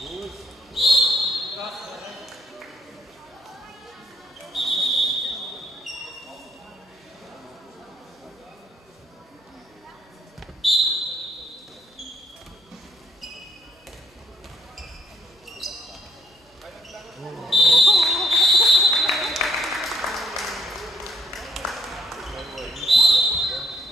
Thank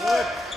Good.